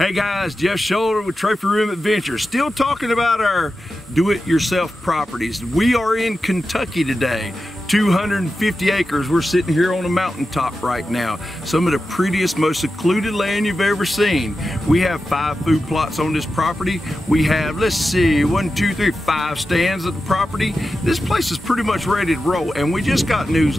Hey guys, Jeff Shoulder with Trophy Room Adventures. Still talking about our do-it-yourself properties. We are in Kentucky today. 250 acres. We're sitting here on a mountaintop right now. Some of the prettiest, most secluded land you've ever seen. We have five food plots on this property. We have, let's see, one, two, three, five stands at the property. This place is pretty much ready to roll. And we just got news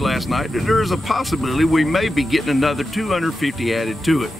last night that there is a possibility we may be getting another 250 added to it.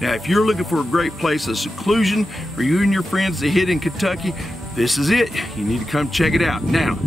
Now, if you're looking for a great place of seclusion for you and your friends to hit in Kentucky, this is it. You need to come check it out. Now,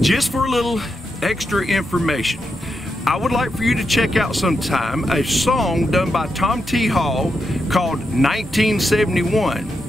just for a little extra information, I would like for you to check out sometime a song done by Tom T. Hall called 1971.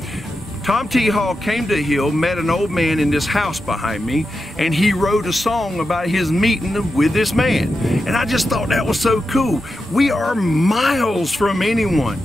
Tom T. Hall came to Hill, met an old man in this house behind me, and he wrote a song about his meeting with this man. And I just thought that was so cool. We are miles from anyone,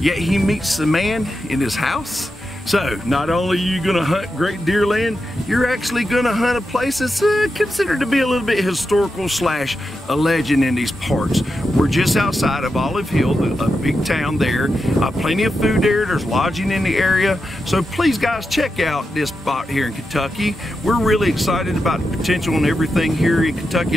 yet he meets the man in his house so, not only are you gonna hunt great deer land, you're actually gonna hunt a place that's uh, considered to be a little bit historical slash a legend in these parts. We're just outside of Olive Hill, a big town there. Uh, plenty of food there, there's lodging in the area. So please guys, check out this spot here in Kentucky. We're really excited about the potential and everything here in Kentucky.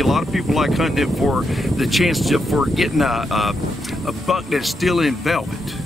A lot of people like hunting it for the chance to, for getting a, a, a buck that's still in velvet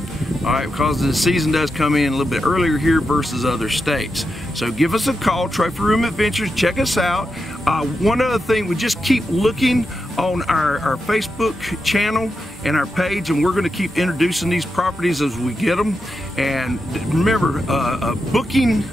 all right, because the season does come in a little bit earlier here versus other states. So give us a call, Trophy Room Adventures, check us out. Uh, one other thing, we just keep looking on our, our Facebook channel and our page, and we're gonna keep introducing these properties as we get them. And remember, uh, uh, booking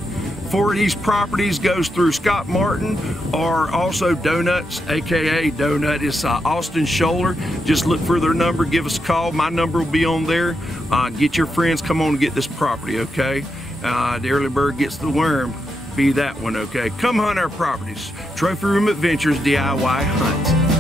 for these properties goes through Scott Martin or also Donuts, aka Donut. It's uh, Austin Shoulder. Just look for their number, give us a call. My number will be on there. Uh, get your friends, come on and get this property, okay? Uh, the early bird gets the worm. Be that one, okay? Come hunt our properties. Trophy Room Adventures DIY Hunts.